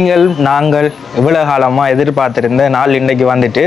நீங்கள் நாங்கள் இவ்வளோ காலமாக எதிர்பார்த்திருந்த நாள் இன்றைக்கு வந்துட்டு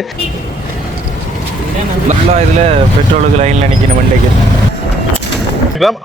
நல்லா இதில் பெட்ரோலுக்கு லைனில் நிற்கணும் இன்றைக்கு.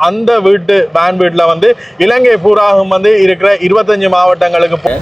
அந்த வீட்டு வேன் வீட்டுல வந்து இலங்கை பூராகும் வந்து இருக்கிற இருபத்தஞ்சு மாவட்டங்களுக்கு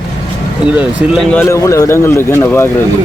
ஸ்ரீலங்காவில் எவ்வளோ இடங்கள் இருக்கு என்ன பார்க்குறது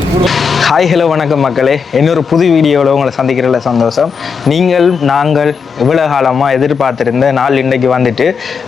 ஹாய் ஹலோ வணக்கம் மக்களே. இன்னொரு புது வீடியோவில் உங்களை சந்திக்கிறதுல சந்தோஷம். நீங்கள் நாங்கள் இவ்வளோ காலமாக எதிர்பார்த்திருந்த நாள் இன்றைக்கு வந்துட்டு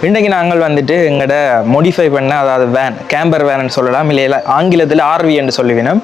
இன்றைக்கு நாங்கள் வந்துட்டு எங்களோட மோடிஃபை பண்ண அதாவது வேன் கேம்பர் வேன்னு சொல்லலாம் இல்லை ஆங்கிலத்தில் ஆர்வி என்று சொல்லுவினோம்.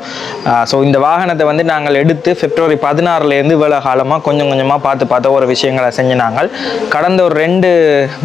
ஸோ இந்த வாகனத்தை வந்து நாங்கள் எடுத்து பிப்ரவரி பதினாறுலேருந்து இவ்வளோ காலமாக கொஞ்சம் கொஞ்சமாக பார்த்து பார்த்து ஒரு விஷயங்களை செஞ்சு நாங்கள் கடந்த ஒரு ரெண்டு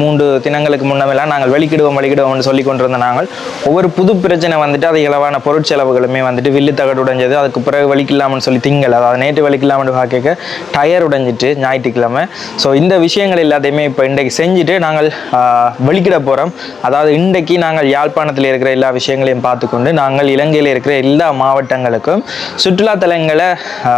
மூன்று தினங்களுக்கு முன்னமெல்லாம் நாங்கள் வெளிக்கிடுவோம் வெளிக்கிடுவோம்னு சொல்லி கொண்டிருந்த நாங்கள் ஒவ்வொரு புது பிரச்சனை வந்துட்டு அது இலவான பொருட்செலவுகளுமே வந்துட்டு வில்லு தகடு உடைஞ்சது அதுக்கு பிறகு வலிக்கலாம்னு சொல்லி திங்கள். அதாவது நேற்று வலிக்கலாம்னு பார்க்க டயர் உடைஞ்சிட்டு ஞாயிற்றுக்கிழமை. ஸோ இந்த விஷயங்கள் எல்லாத்தையுமே இப்போ இன்றைக்கு செஞ்சுட்டு நாங்கள் ஆஹ், வெளிக்கிட போகிறோம் அதாவது இன்றைக்கு நாங்கள் யாழ்ப்பாணத்தில் இருக்கிற எல்லா விஷயங்களையும் பார்த்துக்கொண்டு நாங்கள் இலங்கையில் இருக்கிற எல்லா மாவட்டங்களுக்கும் சுற்றுலா தலங்களை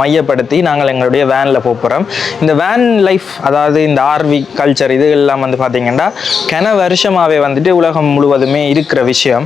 மையப்படுத்தி நாங்கள் எங்களுடைய வேனில் போகிறோம் இந்த வேன் லைஃப் அதாவது இந்த ஆர்வி கல்ச்சர் இது எல்லாம் வந்து பார்த்தீங்கன்னா கன வருஷமாகவே வந்துட்டு உலகம் முழுவதுமே இருக்கிற விஷயம்.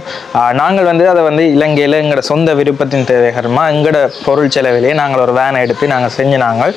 நாங்கள் வந்து அதை வந்து இலங்கையில் எங்களோட சொந்த விருப்பத்தின் தேவைகரமாக எங்களோட பொருள் செலவிலே நாங்கள் ஒரு வேனை எடுத்து நாங்கள் செஞ்சு நாங்கள்.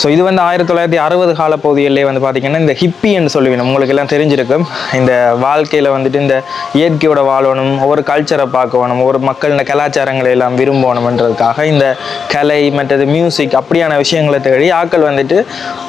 ஸோ இது வந்து ஆயிரத்தி தொள்ளாயிரத்தி அறுபது கால பகுதிகளிலே வந்து பார்த்தீங்கன்னா இந்த ஹிப்பின்னு சொல்லுவேன். உங்களுக்கு எல்லாம் தெரிஞ்சிருக்கும். இந்த வாழ்க்கையில் வந்துட்டு இந்த இயற்கையோட வாழணும் ஒவ்வொரு கல்ச்சரை பார்க்கணும் ஒவ்வொரு மக்கள் இந்த கலாச்சாரங்களை எல்லாம் விரும்பணுமன்றதுக்காக இந்த கலை மற்றது மியூசிக் அப்படியான விஷயங்களை தேடி ஆட்கள் வந்துட்டு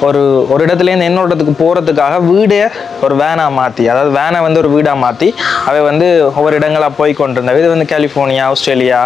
ஒரு ஒரு இடத்துலேருந்து இன்னொரு இடத்துக்கு போகிறதுக்காக வீடே ஒரு வேனாக மாற்றி அதாவது வேனை வந்து ஒரு வீடாக மாற்றி அவை வந்து ஒவ்வொரு இடங்களாக போய் கொண்டிருந்தவை. இது வந்து கலிஃபோர்னியா ஆஸ்திரேலியா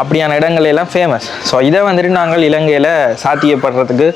அப்படியான இடங்கள் எல்லாம் ஃபேமஸ் ஸோ இதை வந்துட்டு நாங்கள் இலங்கையில் சாத்தியப்படுறதுக்கு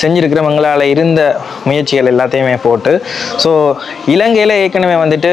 செஞ்சுருக்கிறவங்களால் இருந்த முயற்சிகள் எல்லாத்தையுமே போட்டு ஸோ இலங்கையில் ஏற்கனவே வந்துட்டு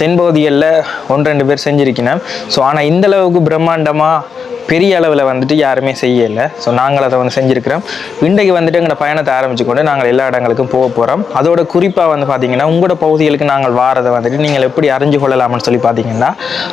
தென்பகுதிகளில் ஒன்று ரெண்டு பேர் செஞ்சுருக்கினேன். ஸோ ஆனால் இந்த அளவுக்கு பிரம்மாண்டமாக பெரிய அளவில் வந்துட்டு யாருமே செய்யலை. ஸோ நாங்கள் அதை வந்து செஞ்சுருக்கிறோம். இன்றைக்கு வந்துட்டு எங்களோட பயணத்தை ஆரம்பிச்சு கொண்டு நாங்கள் எல்லா இடங்களுக்கும் போக போகிறோம் அதோட குறிப்பாக வந்து பார்த்தீங்கன்னா உங்களோட பகுதிகளுக்கு நாங்கள் வாரதை வந்துட்டு நீங்கள் எப்படி அறிஞ்சு கொள்ளலாம்னு சொல்லி பார்த்தீங்கன்னா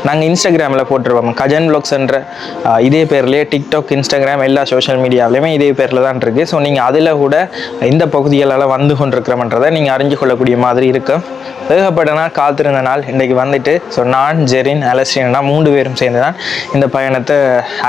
நாங்கள் இன்ஸ்டாகிராமில் போட்டுருவோம். கஜன் ப்ளாக்ஸ் என்ற இதே பேர்லேயே டிக்டாக் இன்ஸ்டாகிராம் எல்லா சோஷியல் மீடியாவிலையுமே இதே பேரில் தான் இருக்குது ஸோ நீங்கள் அதில் கூட இந்த பகுதிகளால் வந்து கொண்டிருக்கிறோம்ன்றதை நீங்கள் அறிஞ்சு கொள்ளக்கூடிய மாதிரி இருக்கும். ஏகப்பட்ட நாள் காத்திருந்த நாள் இன்றைக்கு வந்துட்டு. ஸோ நான் ஜெரின் அலஸ்டினா மூன்று பேரும் சேர்ந்து தான் இந்த பயணத்தை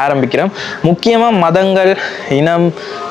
ஆரம்பிக்கிறோம். முக்கியமாக மதங்கள் இனம்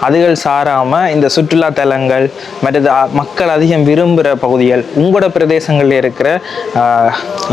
அதுகள் சாராமல் இந்த சுற்றுலா தலங்கள் மற்றது மக்கள் அதிகம் விரும்புகிற பகுதிகள் உங்களோட பிரதேசங்களில் இருக்கிற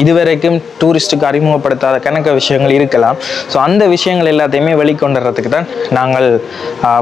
இதுவரைக்கும் டூரிஸ்ட்டுக்கு அறிமுகப்படுத்தாத கணக்க விஷயங்கள் இருக்கலாம். ஸோ அந்த விஷயங்கள் எல்லாத்தையுமே வெளிக்கொண்டுறதுக்கு தான் நாங்கள்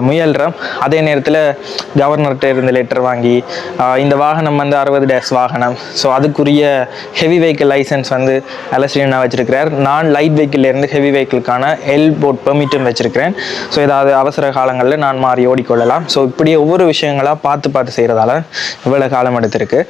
முயல்கிறோம் அதே நேரத்தில் கவர்னர்கிட்ட இருந்து லெட்டர் வாங்கி இந்த வாகனம் வந்து அறுபது டேஸ் வாகனம். ஸோ அதுக்குரிய ஹெவி வெஹிக்கிள் லைசன்ஸ் வந்து அலஸ்டினா வச்சிருக்கிறார். நான் லைட் வெஹிக்கிள்லேருந்து ஹெவி வெஹிக்கிளுக்கான எல் போட் பெர்மிட்டும் வச்சிருக்கிறேன். ஸோ ஏதாவது அவசர காலங்களில் நான் மாறி ஓடிக்கொள்ளலாம். ஸோ இப்படி ஒவ்வொரு விஷயங்களாக பார்த்து பார்த்து செய்கிறதால இவ்வளோ காலம் எடுத்திருக்கு.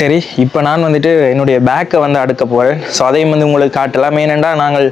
சரி இப்போ நான் வந்துட்டு என்னுடைய பேக்கை வந்து அடுக்க போகிறேன் ஸோ அதையும் வந்து உங்களுக்கு காட்டலாம். ஏனென்றா நாங்கள்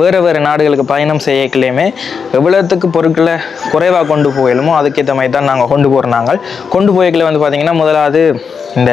வேறு வேறு நாடுகளுக்கு பயணம் செய்யக்கலையுமே எவ்வளோத்துக்கு பொருட்களை குறைவாக கொண்டு போயிலுமோ அதுக்கேற்ற மாதிரி தான் நாங்கள் கொண்டு போகிறோம் நாங்கள். கொண்டு போய்க்கல வந்து பார்த்திங்கன்னா முதலாவது இந்த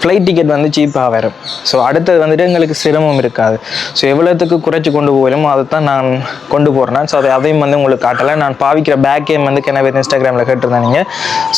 ஃப்ளைட் டிக்கெட் வந்து சீப்பாக வரும். ஸோ அடுத்தது வந்துட்டு எங்களுக்கு சிரமம் இருக்காது. ஸோ எவ்வளோத்துக்கு குறைச்சி கொண்டு போகலுமோ அதை தான் நான் கொண்டு போகிறேன் ஸோ அதை அதையும் வந்து உங்களுக்கு காட்டலை. நான் பாவிக்கிற பேக் கேம் வந்து கிணவே இன்ஸ்டாகிராமில் கேட்டிருந்தேன்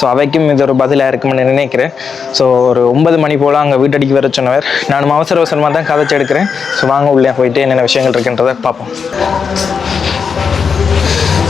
ஸோ அவைக்கும் இது ஒரு பதிலாக இருக்கும்னு நினைக்கிறேன். ஸோ ஒரு ஒன்பது மணி போல் அங்கே வீட்டடிக்கு வர சொன்னவர். நானும் அவசர அவசரமாக தான் கதைச்சு எடுக்கிறேன். ஸோ வாங்க உள்ளே போயிட்டு என்னென்ன விஷயங்கள் இருக்குன்றதை பார்ப்போம்.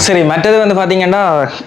சரி மற்றது வந்து பார்த்தீங்கன்னா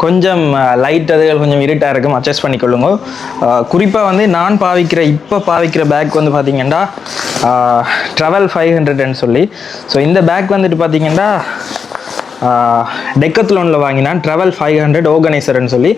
கொஞ்சம் லைட் அதுகள் கொஞ்சம் இருட்டாக இருக்கும். அட்ஜஸ்ட் பண்ணிக்கொள்ளுங்க. குறிப்பாக வந்து நான் பாவிக்கிற இப்போ பாவிக்கிற பேக் வந்து பார்த்தீங்கன்னா ட்ராவல் ஃபைவ் ஹண்ட்ரட்னு சொல்லி. ஸோ இந்த பேக் வந்துட்டு பார்த்தீங்கன்னா டெக்கத்லோனில் வாங்கினா ட்ராவல் ஃபைவ் ஹண்ட்ரட் ஆர்கனைசர்னு சொல்லி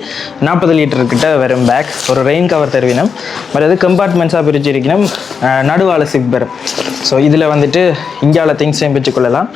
நாற்பது லிட்டர் கிட்ட வரும் பேக் ஒரு ரெயின் கவர் தருவினம். மற்றது கம்பார்ட்மெண்ட்ஸாக பிரிச்சிருக்கணும் நடுவால சிப் ஸோ இதில் வந்துட்டு இந்தியாவில் திங்ஸையும் வச்சுக்கொள்ளலாம்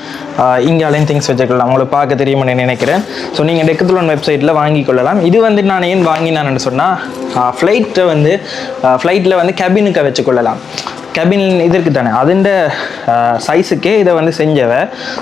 இந்தியாவிலையும் திங்ஸ் வச்சுக்கொள்ளலாம். உங்களை பார்க்க தெரியும்னு நினைக்கிறேன். ஸோ நீங்கள் டெக்கத்லோன் வெப்சைட்டில் வாங்கி கொள்ளலாம் இது வந்து நான் ஏன் வாங்கினான்னு சொன்னால் ஃப்ளைட்டை வந்து ஃப்ளைட்டில் வந்து கேபினுக்கு வச்சுக்கொள்ளலாம். கேபின் இது இருக்குது தானே அதுண்ட சைஸுக்கே இதை வந்து செஞ்சவ.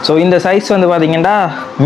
ஸோ இந்த சைஸ் வந்து பார்த்தீங்கன்னா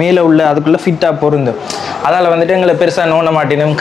மேலே உள்ள அதுக்குள்ளே ஃபிட்டாக பொருந்தும் அதால் வந்துட்டு எங்களை பெருசாக நோண்ட மாட்டேனும்.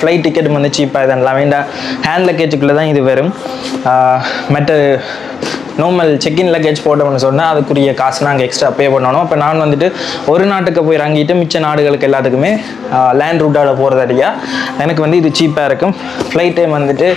ஃப்ளைட் டிக்கெட் வந்து சீப்பாக இதெல்லாம் வேண்டாம். ஹேண்ட் லக்கேஜுக்குள்ளே தான் இது வரும். மற்ற நார்மல் செக்இன் லக்கேஜ் போட்டோம்னு சொன்னால் அதுக்குரிய காசு நாங்கள் எக்ஸ்ட்ரா பே பண்ணணும். அப்போ நான் வந்துட்டு ஒரு நாட்டுக்கு போய் இறங்கிட்டு மிச்ச நாடுகளுக்கு எல்லாத்துக்குமே லேண்ட் ரூட்டால் போகிறதடியா எனக்கு வந்து இது சீப்பாக இருக்கும். ஃப்ளைட் டைம் வந்துட்டு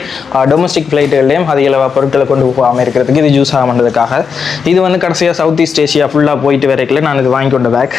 டொமஸ்டிக் ஃப்ளைட்டுகள்லேயும் அதிகளவாக பொருட்களை கொண்டு போகாமல் இருக்கிறதுக்கு இது யூஸ் ஆகுன்றதுக்காக இது வந்து கடைசியாக சவுத் ஈஸ்ட் ஏஷியா ஃபுல்லாக போயிட்டு வரைக்கல நான் இது வாங்கி கொண்ட பேக்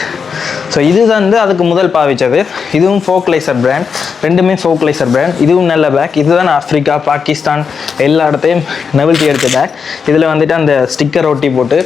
ஸோ இது வந்து அதுக்கு முதல் பாவிச்சது. இதுவும் ஃபோக்லைசர் பிராண்ட் ரெண்டுமே ஃபோக்லைசர் பிராண்ட் இதுவும் நல்ல பேக் இதுதான் ஆஃப்ரிக்கா பாகிஸ்தான் எல்லா இடத்தையும் நெவில்ட்டி எடுத்த பேக் இதில் வந்துட்டு அந்த ஸ்டிக்கர் ஒட்டி போட்டு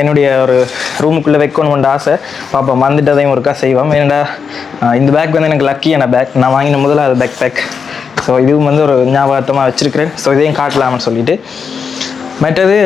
என்னுடைய ஒரு ரூமுக்குள்ளே வைக்கணும்ன்ற ஆசை. பார்ப்போம் வந்துட்டதையும் ஒருக்கா செய்வோம். ஏன்னா இந்த பேக் வந்து எனக்கு லக்கியான பேக் நான் வாங்கின முதலாவது பேக் பேக் ஸோ இதுவும் வந்து ஒரு ஞாபகத்தமாக வச்சுருக்கிறேன். ஸோ இதையும் காட்டலாம்னு சொல்லிட்டு. மற்றது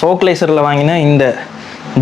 ஃபோக்லைசரில் வாங்கின இந்த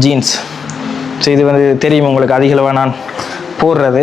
ஜீன்ஸ் ஸோ இது வந்து தெரியும் உங்களுக்கு அதிகளவாக நான் போடுறது.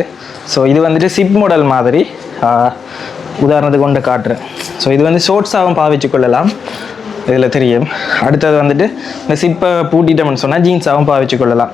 ஸோ இது வந்துட்டு சிப் மாடல் மாதிரி உதாரணத்துக்கு கொண்டு காட்டுறேன். ஸோ இது வந்து ஷோர்ட்ஸாகவும் பாவிச்சு கொள்ளலாம். இதில் தெரியும். அடுத்தது வந்துட்டு இந்த சிப்பை பூட்டிட்டோம்னு சொன்னால் ஜீன்ஸாகவும் பாவிச்சு கொள்ளலாம்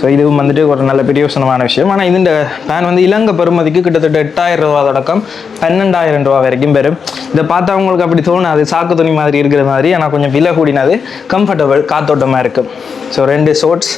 ஸோ இதுவும் வந்துட்டு ஒரு நல்ல பிரயோசனமான விஷயம். ஆனால் இந்த பேன் வந்து இலங்கை பெறுமதிக்கு கிட்டத்தட்ட எட்டாயிரம் ரூபா தொடக்கம் பன்னெண்டாயிரம் ரூபா வரைக்கும் பெறும். இதை பார்த்தா உங்களுக்கு அப்படி தோணாது சாக்கு துணி மாதிரி இருக்கிற மாதிரி ஆனால் கொஞ்சம் விலை கூடினது கம்ஃபர்டபுள் காத்தோட்டமாக இருக்கும் ஸோ ரெண்டு ஷோர்ட்ஸ்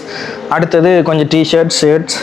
அடுத்தது கொஞ்சம் டிஷர்ட் ஷர்ட்ஸ்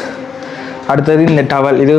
அடுத்தது இந்த டவல் இது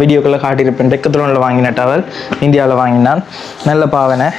வீடியோக்குள்ளே காட்டியிருப்பேன். டெக்கத்ரோனில் வாங்கின டவல் இந்தியாவில் வாங்கினான். நல்ல பாவனை.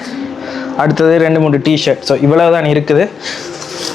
அடுத்தது ரெண்டு மூணு டிஷர்ட் ஸோ இவ்வளவு தான் இருக்குது.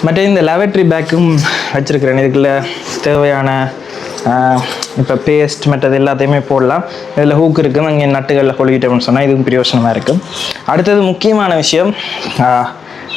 மற்ற இந்த லெவட்ரி பேக்கும் வச்சுருக்கிறேன். இதுக்குள்ள தேவையான இப்போ பேஸ்ட் மற்றது எல்லாத்தையுமே போடலாம். இதில் ஹூக் இருக்கும். அங்கே நட்டுகளில் கொழுகிட்டோம்னு சொன்னால் இதுவும் பிரயோசனமாக இருக்கும். அடுத்தது முக்கியமான விஷயம்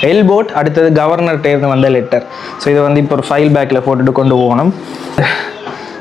எல்போட் அடுத்தது கவர்னர்கிட்டேருந்து வந்த லெட்டர் ஸோ இதை வந்து இப்போ ஒரு ஃபைல் பேக்கில் போட்டுட்டு கொண்டு போகணும்.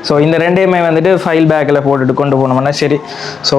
ஸோ இந்த ரெண்டையுமே வந்துட்டு ஃபைல் பேக்கில் போட்டுட்டு கொண்டு போனோம்னா சரி. ஸோ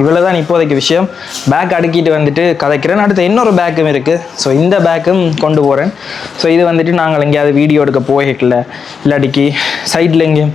இவ்வளோ தான் இப்போதைக்கு விஷயம். பேக் அடுக்கிட்டு வந்துட்டு கதைக்கிறேன். அடுத்து இன்னொரு பேக்கும் இருக்குது ஸோ இந்த பேக்கும் கொண்டு போகிறேன் ஸோ இது வந்துட்டு நாங்கள் எங்கேயாவது வீடியோ எடுக்க போய்க்கல இல்லாட்டிக்கு சைடில் எங்கேயும்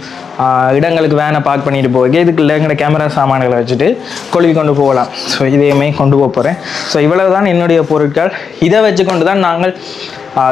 இடங்களுக்கு வேனை பார்க் பண்ணிட்டு போக இதுக்கு எங்களோட கேமரா சாமான்களை வச்சுட்டு கொழுவி கொண்டு போகலாம். ஸோ இதையுமே கொண்டு போக போகிறேன் ஸோ இவ்வளவு தான் என்னுடைய பொருட்கள். இதை வச்சு கொண்டு தான் நாங்கள்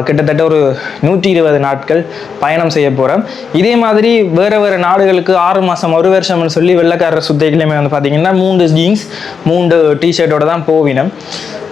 கிட்டத்தட்ட ஒரு நூற்றி இருபது நாட்கள் பயணம் செய்ய போகிறோம் இதே மாதிரி வேறு வேறு நாடுகளுக்கு ஆறு மாதம் ஒரு வருஷம்னு சொல்லி வெள்ளைக்காரர் சுத்திகளுமே வந்து பார்த்தீங்கன்னா மூன்று ஜீன்ஸ் மூன்று டிஷர்ட்டோட தான் போவினம்.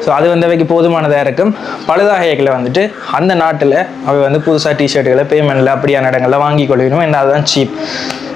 ஸோ அது வந்து அவைக்கு போதுமானதாக இருக்கும் பழுதாகைகளை வந்துட்டு அந்த நாட்டில் அவை வந்து புதுசாக டிஷர்ட்டுகளை பேமெண்ட்டில் அப்படியான இடங்களில் வாங்கி கொள்ளணும் ஏன்னா அதுதான் சீப்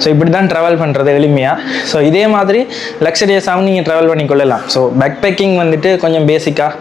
ஸோ இப்படி தான் ட்ராவல் பண்ணுறது எளிமையாக ஸோ இதே மாதிரி லக்ஸரியஸாகவும் நீங்கள் ட்ராவல் பண்ணி கொள்ளலாம். ஸோ பேக் பேக்கிங் வந்துட்டு கொஞ்சம் பேசிக்காக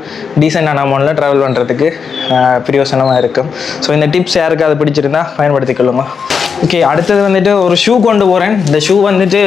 டீசெண்டான அமௌண்ட்டில் ட்ராவல் பண்ணுறதுக்கு பிரயோசனமாக இருக்கும். ஸோ இந்த டிப்ஸ் யாருக்கு அது பிடிச்சிருந்தா பயன்படுத்திக் கொள்ளுங்க. ஓகே அடுத்தது வந்துட்டு ஒரு ஷூ கொண்டு போகிறேன் இந்த ஷூ வந்துட்டு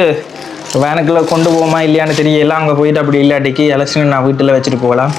வேனுக்குள்ளே கொண்டு போவோமா இல்லையான்னு தெரியல. அங்கே போயிட்டு அப்படி இல்லாட்டிக்கு எலக்ஷன் நான் வீட்டில் வச்சுட்டு போகலாம்.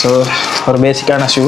ஸோ ஒரு பேசிக்கான ஷூ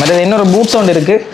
மற்றது இன்னொரு பூட்ஸ் ஒன்று இருக்குது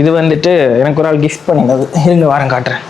இது வந்துட்டு எனக்கு ஒரு ஆள் கிஃப்ட் பண்ணினது. இருந்து வாரம் காட்டுறேன்.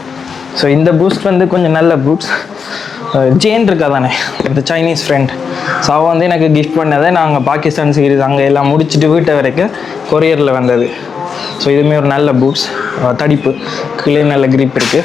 ஸோ இந்த பூஸ்ட் வந்து கொஞ்சம் நல்ல பூட்ஸ் ஜேன் இருக்கா தானே? இந்த சைனீஸ் ஃப்ரெண்ட் ஸோ அவள் வந்து எனக்கு கிஃப்ட் பண்ணதை நாங்கள் பாகிஸ்தான் சீரீஸ் அங்கே எல்லாம் முடிச்சுட்டு வீட்டை வரைக்கும் கொரியரில் வந்தது. ஸோ இதுவுமே ஒரு நல்ல பூட்ஸ் தடிப்பு. கீழே நல்ல கிரிப் இருக்குது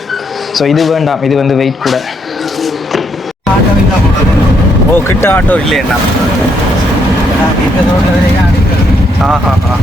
ஸோ இது வேண்டாம். இது வந்து வெயிட் கூட. கிட்ட ஆட்டோ இல்லையா ஆஹா ஆஹா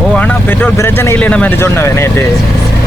ஓ ஆனால் பெட்ரோல் பிரச்சனை இல்லைன்னு மாதிரி சொன்னவன் நேற்று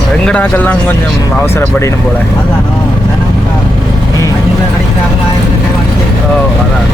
வெங்கடாக்கள்லாம் கொஞ்சம் அவசரப்படினும் போல ஓ அதான்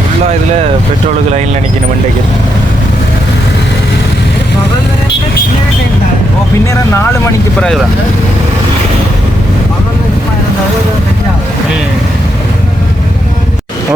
ஃபுல்லாக இதில் பெட்ரோலுக்கு லைனில் நிற்கணும் தான்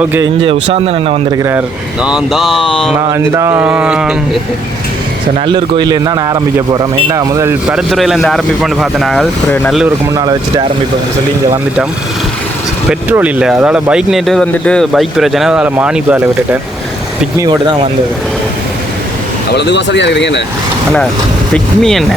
ஓகே இங்கே உஷாந்தன் அண்ணன் வந்திருக்கிறார்? நான் தான் நான் தான் ஸோ நல்லூர் கோயிலேருந்து தான் நான் ஆரம்பிக்க போகிறோம் ஏன்னா முதல் பருத்துறையிலேருந்து ஆரம்பிப்போம்னு பார்த்த நாங்கள். ஒரு நல்லூருக்கு முன்னால் வச்சுட்டு ஆரம்பிப்போம்னு சொல்லி இங்கே வந்துட்டோம். பெட்ரோல் இல்லை. அதால் பைக் நேற்று வந்துட்டு பைக் பிரச்சனை. அதால் மானிப்பால் விட்டுட்டேன். பிக்மி ஓட்டு தான் வந்தது. அவ்வளோதுக்கு வசதியாக இருக்கிறீங்க என்ன? ஆனால் பிக்மி என்ன?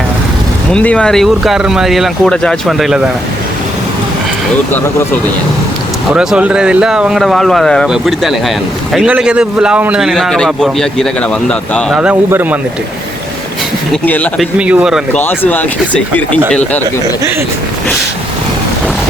முந்தி மாதிரி ஊர்க்காரர் மாதிரி எல்லாம் கூட சார்ஜ் பண்ணுறதில்ல தானே. ஊருக்காரன் கூட சொல்கிறீங்க குறை சொல்கிறது இல்லை அவங்களோட வாழ்வாதாரம். எப்படித்தானே ஹயான் எங்களுக்கு எது லாபம்னு தானே பார்ப்போம். போட்டியா கீரை கடை வந்தாத்தா அதான் ஊபரும் வந்துட்டு. நீங்கள் எல்லாம் பிக்மிக்கு ஊபர் வந்து காசு வாங்கி செய்கிறீங்க எல்லாருக்கும்.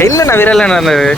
இல்லைண்ணா விரல் நடந்தது?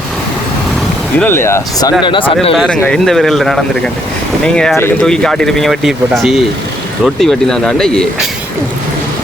இல்லையா சண்டைனா சண்டை பாருங்க எந்த விரல்ல நடந்திருக்கேன் நீங்க யாருக்கும் தூக்கி காட்டியிருப்பீங்க வெட்டி போட்டா? ரொட்டி வெட்டினா அன்னைக்கு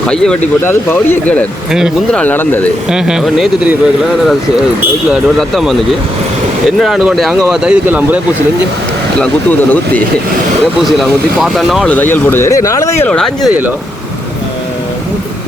கையை வெட்டி போட்டு அது பவுடியே கேடாது முந்தின நாள் நடந்தது. அவன் நேற்று திரும்பி போய்க்கல பைக்கில் ரத்தம் வந்துச்சு. என்னடான்னு கொண்டு அங்கே பார்த்தா இதுக்கெல்லாம் புலைப்பூசி நெஞ்சு. எல்லாம் குத்து குத்து குத்தி புலைப்பூசி எல்லாம் குத்தி பார்த்தா நாலு தையல் போடுது ஏய் நாலு தையலோட அஞ்சு தையலோ?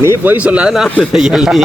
நீ போய் சொல்லாத நாலு தையல் நீ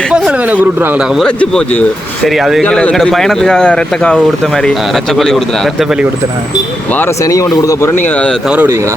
இப்போ வேலை குருட்டுறாங்கடா உரைச்சு போச்சு. சரி அது எங்களை எங்களோட பயணத்துக்காக ரத்த காவு கொடுத்த மாதிரி. ஆ, ரத்த பலி கொடுத்துறாங்க. ரத்த பலி கொடுத்துறாங்க வார சனியை கொண்டு கொடுக்க போகிறேன் நீங்கள் தவற விடுவீங்களா?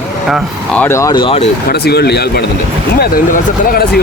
ஆடு ஆடு ஆடு. கடைசி வேர்ல்டு யாழ்ப்பாணத்துட்டு உண்மை இந்த வருஷத்துல கடைசி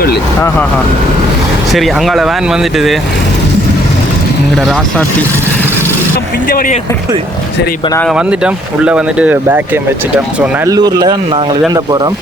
ஆஹா சரி அங்கால வேன் வந்துட்டுது. எங்களோட ராசாத்தி. சரி இப்போ நாங்கள் வந்துட்டோம். உள்ளே வந்துட்டு பேக் கேம் வச்சுட்டோம். ஸோ நல்லூரில் நாங்கள் வேண்ட போகிறோம்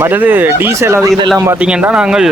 மற்றது டீசல் அது இதெல்லாம் பார்த்தீங்கன்னா நாங்கள்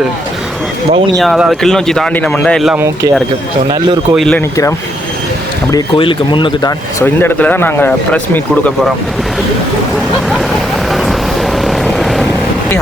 பவுனியா அதாவது கிளிநொச்சி தாண்டினோம்னா எல்லாம் ஓகேயாக இருக்குது ஸோ நல்லூர் கோயிலில் நிற்கிறோம் அப்படியே கோயிலுக்கு முன்னுக்கு தான். ஸோ இந்த இடத்துல தான் நாங்கள் ப்ரெஸ் மீட் கொடுக்க போகிறோம்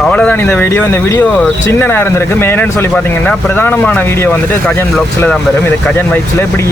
அவ்வளோதான் இந்த வீடியோ இந்த வீடியோ சின்ன நேரம் இருந்திருக்கு. மெயின்னு சொல்லி பார்த்தீங்கன்னா பிரதானமான வீடியோ வந்துட்டு கஜன் பிளாக்ஸில் தான் வரும். இது கஜன் வைப்ஸில் இப்படி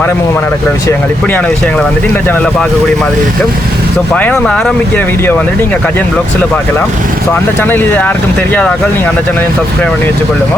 மறைமுகமாக நடக்கிற விஷயங்கள் இப்படியான விஷயங்களை வந்துட்டு இந்த சேனலில் பார்க்கக்கூடிய மாதிரி இருக்கும் ஸோ பயணம் ஆரம்பிக்கிற வீடியோ வந்துட்டு நீங்கள் கஜன் பிளாக்ஸில் பார்க்கலாம். ஸோ அந்த சேனல் இது யாருக்கும் தெரியாதாக்கள் நீங்கள் அந்த சேனலையும் சப்ஸ்கிரைப் பண்ணி வச்சுக்கொள்ளுங்க.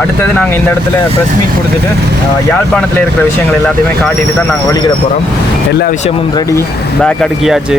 அடுத்தது நாங்கள் இந்த இடத்துல ப்ரெஸ் மீட் கொடுத்துட்டு யாழ்ப்பாணத்தில் இருக்கிற விஷயங்கள் எல்லாத்தையுமே காட்டிட்டு தான் நாங்கள் வெளிக்கிட போகிறோம் எல்லா விஷயமும் ரெடி பேக் அடுக்கியாச்சு.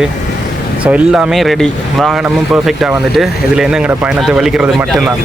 ஸோ எல்லாமே ரெடி வாகனமும் பர்ஃபெக்டாக வந்துட்டு இதில் என்னங்கிற பயணத்தை வலிக்கிறது மட்டும்தான்.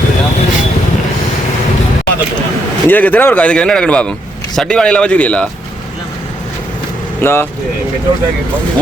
இதுக்கு தினம் இதுக்கு என்ன நடக்குன்னு பார்ப்போம் சட்டி வாழையெல்லாம் வச்சுக்கிறீங்களா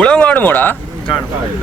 உழவு காணுமோடா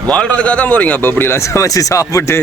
வாழ்றதுக்காக தான் போறீங்க அப்போ இப்படிலாம் சமைச்சு சாப்பிட்டு.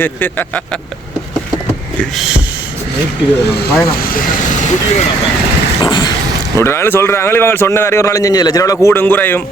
ஒரு நாள் சொல்றாங்க இவங்க சொன்ன மாதிரி ஒரு நாள் செஞ்சதில்லை. சில கூடும் குறையும்.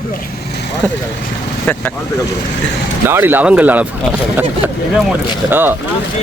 நாடி லவங்கள்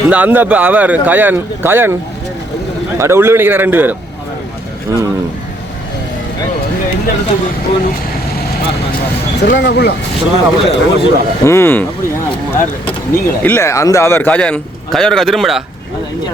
இந்த அந்த அவர் கயன் கயன். அட உள்ள நிற்கிற ரெண்டு பேரும். ம். இல்ல அந்த அவர் கஜன். கஜனுக்கா திரும்படா.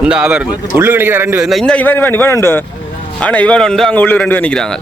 இந்த அவர் உள்ளுக்கு நிற்கிற ரெண்டு பேர். இந்த இந்த இவன் இவன் இவன் உண்டு. ஆனா இவன் உண்டு. அங்க உள்ளுக்கு ரெண்டு பேர் நிற்கிறாங்க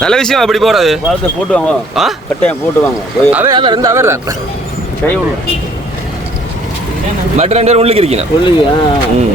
நல்ல விஷயம் அப்படி போறது. வாழ்க்கை போட்டு வாங்க ஆ? கட்டாயம் போட்டு வாங்க போய் அவர் அவர் இந்த அவர் தான். கை விடுங்க மற்ற ரெண்டு பேரும் உள்ளுக்கு ம்.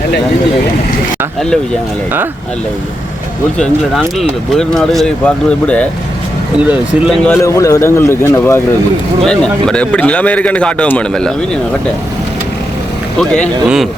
நல்ல விஷயம் நல்ல ஒரு எங்களை நாங்கள் வேறு நாடுகளை பார்க்குறதை விட எங்களை ஸ்ரீலங்காவில் இவ்வளோ இடங்கள் இருக்கு என்ன பார்க்குறது? பட் எப்படி நிலைமை இருக்குன்னு காட்டவும் வேணும் எல்லாம். கட்ட ஓகே? ம்.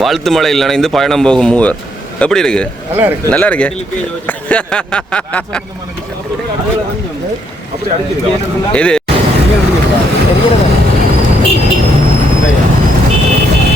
வாழ்த்து மலையில் நனைந்து பயணம் போகும் மூவர். எப்படி இருக்கு? நல்லா இருக்கு. நல்லா இருக்கு. எது?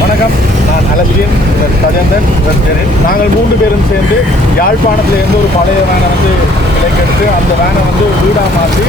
வணக்கம். நான் அலசியன் தஜந்தன் கஜேந்தன் நாங்கள் மூன்று பேரும் சேர்ந்து யாழ்ப்பாணத்தில் இருந்து ஒரு பழைய வேனை வந்து விலைக்கெடுத்து அந்த வேனை வந்து வீடாக மாற்றி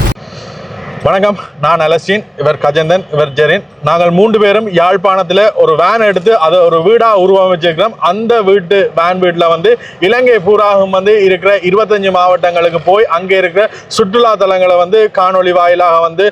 வணக்கம். நான் அலசின் இவர் கஜேந்தன் இவர் ஜெரின். நாங்கள் மூன்று பேரும் யாழ்ப்பாணத்தில் ஒரு வேன் எடுத்து அதை ஒரு வீடாக உருவமைச்சிருக்கிறோம். அந்த வீட்டு வேன் வீட்டில் வந்து இலங்கை பூராகும் வந்து இருக்கிற இருபத்தஞ்சு மாவட்டங்களுக்கு போய் அங்கே இருக்கிற சுற்றுலா தலங்களை வந்து காணொளி வாயிலாக வந்து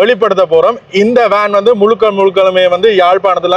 வெளிப்படுத்த போகிறோம் இந்த வேன் வந்து முழுக்க முழுக்கலுமே வந்து யாழ்ப்பாணத்தில்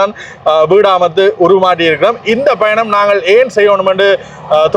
வீடாமத்து உருமாட்டி இருக்கிறோம் இந்த பயணம் நாங்கள் ஏன் செய்யணும் என்று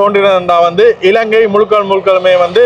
தோன்றினா வந்து இலங்கை முழுக்க முழுக்கலுமே வந்து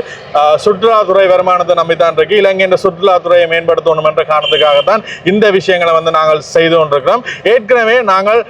சுற்றுலாத்துறை வருமானத்தை நம்பித்தான் இருக்கு. இலங்கை சுற்றுலா சுற்றுலாத்துறையை மேம்படுத்தணும் என்ற காரணத்துக்காகத்தான் இந்த விஷயங்களை வந்து நாங்கள் செய்து கொண்டிருக்கிறோம். ஏற்கனவே நாங்கள்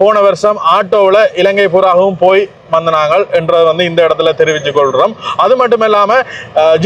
போன வருஷம் ஆட்டோவில் இலங்கை பூராகவும் போய் வந்தனாங்கள் என்றதை வந்து இந்த இடத்துல தெரிவித்துக் கொள்கிறோம். அது மட்டும் இல்லாமல்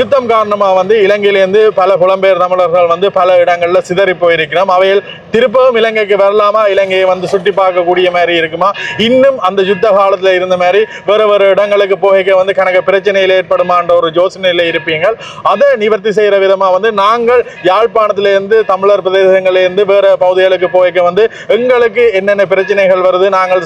யுத்தம் காரணமாக வந்து இலங்கையிலேருந்து பல புலம்பெயர் தமிழர்கள் வந்து பல இடங்களில் சிதறி போயிருக்கிறோம். அவையில் திருப்பவும் இலங்கைக்கு வரலாமா? இலங்கையை வந்து சுற்றி பார்க்கக்கூடிய மாதிரி இருக்குமா? இன்னும் அந்த யுத்த காலத்தில் இருந்த மாதிரி வேறு வேறு இடங்களுக்கு போக வந்து கணக்கு பிரச்சனையில் ஏற்படுமான்ற ஒரு யோசனையில் இருப்பீங்கள் அதை நிவர்த்தி செய்கிற விதமாக வந்து நாங்கள் யாழ்ப்பாணத்திலேருந்து தமிழர் பிரதேசங்களிலேருந்து வேறு பகுதிகளுக்கு போய்க்க வந்து எங்களுக்கு என்னென்ன பிரச்சனைகள் வருது நாங்கள்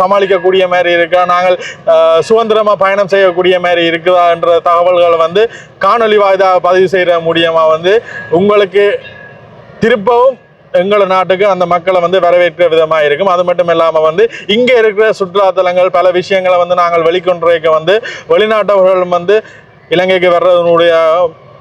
சமாளிக்கக்கூடிய மாதிரி இருக்கா? நாங்கள் நாங்கள் சுதந்திரமாக பயணம் செய்யக்கூடிய மாதிரி இருக்குதா என்ற தகவல்களை வந்து காணொலி வாய்தாக பதிவு செய்கிற மூலியமாக வந்து உங்களுக்கு திருப்பவும் எங்கள் நாட்டுக்கு அந்த மக்களை வந்து வரவேற்கிற விதமாக இருக்கும். அது மட்டும் இல்லாமல் வந்து இங்கே இருக்கிற சுற்றுலாத்தலங்கள் பல விஷயங்களை வந்து நாங்கள் வெளிக்கொண்டுரைக்க வந்து வெளிநாட்டவர்கள் வந்து இலங்கைக்கு வர்றதனுடைய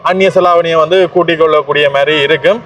அந்நிய செலாவணியை வந்து கூட்டிக் கொள்ளக்கூடிய மாதிரி இருக்கும்.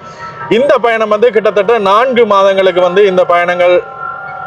இந்த பயணம் வந்து கிட்டத்தட்ட நான்கு மாதங்களுக்கு வந்து இந்த பயணங்கள்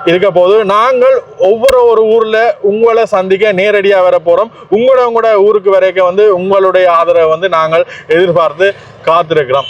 இருக்க போது நாங்கள் ஒவ்வொரு ஒரு ஊர்ல உங்களை சந்திக்க நேரடியா வர போறோம். உங்களோட உங்களோட ஊருக்கு வரைக்கும் வந்து உங்களுடைய ஆதரவை வந்து நாங்கள் எதிர்பார்த்து காத்திருக்கிறோம்.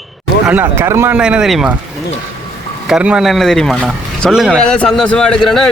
அண்ணா கர்மான்னா என்ன தெரியுமா? கர்மான்னா என்ன தெரியுமாண்ணா சொல்லுங்க சந்தோஷமா எடுக்கிறேன்னா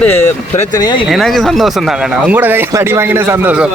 பிரச்சனையே எனக்கு சந்தோஷம் தானே உங்களோட கையில் அடி வாங்கின சந்தோஷம்.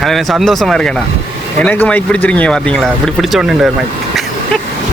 அது எனக்கு சந்தோஷமா இருக்கேண்ணா எனக்கு மைக் பிடிச்சிருக்கீங்க பார்த்தீங்களா இப்படி பிடிச்ச ஒன்று மைக் ஏய் அதில் எங்கடா எனக்கு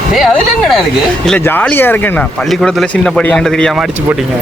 இல்லை ஜாலியாக இருக்கேண்ணா பள்ளிக்கூடத்தில் சின்ன படியாண்ட தெரியாமல் அடிச்சு போட்டீங்க.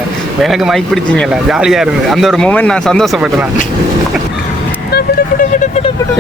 எனக்கு மைக் பிடிச்சிங்கல்ல ஜாலியாக இருந்தது அந்த ஒரு மூமெண்ட் நான் சந்தோஷப்பட்டேன்?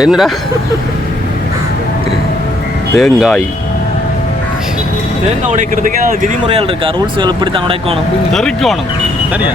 என்னடா? தேங்காய். தேங்காய் உடைக்கிறதுக்கே அது விதிமுறைகள் இருக்கா? ரூல்ஸ்கள் இப்படி தான் உடைக்கணும். தெரிக்கணும். சரியா?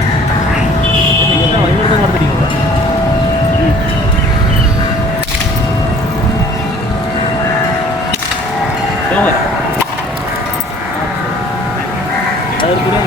Erbil'e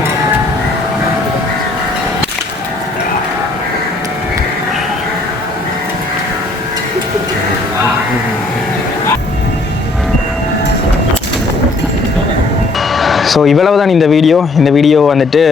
ஸோ இவ்வளவு தான் இந்த வீடியோ. இந்த வீடியோ வந்துட்டு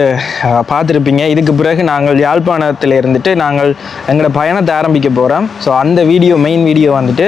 பார்த்துருப்பீங்க. இதுக்கு பிறகு நாங்கள் யாழ்ப்பாணத்தில் இருந்துட்டு நாங்கள் எங்களோட பயணத்தை ஆரம்பிக்க போகிறோம் ஸோ அந்த வீடியோ மெயின் வீடியோ வந்துட்டு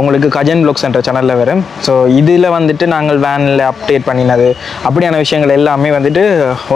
உங்களுக்கு கஜன் ப்ளாக்ஸ் என்ற சேனலில் வரும். ஸோ இதில் வந்துட்டு நாங்கள் வேனில் அப்டேட் பண்ணினது அப்படியான விஷயங்கள் எல்லாமே வந்துட்டு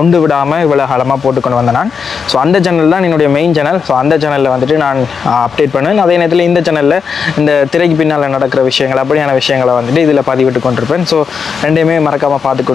ஒன்று விடாமல் இவ்வளோ காலமாக போட்டுக்கொண்டு வந்தேன் நான். ஸோ அந்த சேனல் தான் என்னுடைய மெயின் சேனல் ஸோ அந்த சேனலில் வந்துட்டு நான் அப்டேட் பண்ணுவேன். அதே நேரத்தில் இந்த சேனலில் இந்த திரைக்கு பின்னால் நடக்கிற விஷயங்கள் அப்படியான விஷயங்களை வந்துட்டு இதில் பதிவிட்டு கொண்டிருப்பேன். ஸோ ரெண்டையுமே மறக்காமல் பார்த்து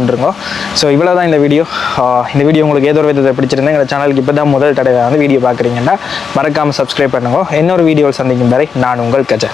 ஸோ இவ்வளோ தான் இந்த வீடியோ இந்த வீடியோ உங்களுக்கு ஏதோ ஒரு விதத்தை பிடிச்சிருந்தா எங்கள் சேனலுக்கு இப்போ தான் முதல் தடவை வந்து வீடியோ பார்க்குறீங்கன்னா மறக்காமல் சப்ஸ்கிரைப் பண்ணுங்க. இன்னொரு வீடியோவில் சந்திக்கும் வரை நான் உங்கள் கஜா